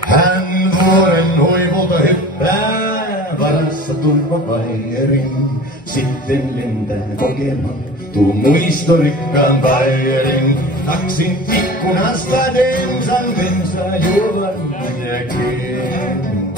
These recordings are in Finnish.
Hän vuoren huipulta hyppää, varassa turva vaijerin. Sitten lentää kokemaan tuu muistorikkaan vaijerin. Taksin ikkunasta densan bensa juovan jälkeen.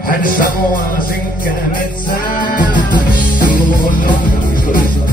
Hän samoaa synkkää metsää, muistoissa. coração.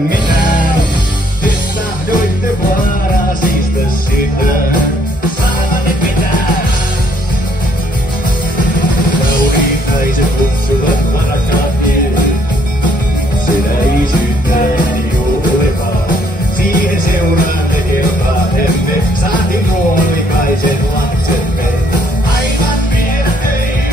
Mitään. Te tahdoitte vaaraa siistä sitä.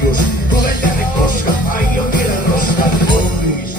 Ohjus, tulen tänne koska aion vielä noista pois.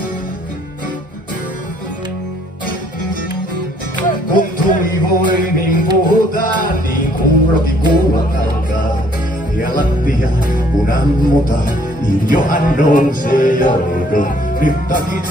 Kun tulivoimin puhutaan, niin kuulokin kuulat alkaa. Ja lattia kun ammutaan, niin johan nousee jalka. Nyt takit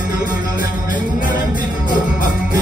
mennään pikku happi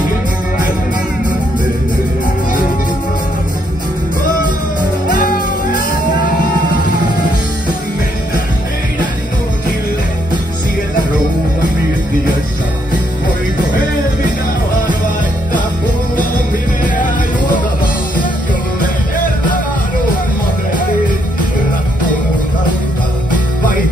and roll be media sound.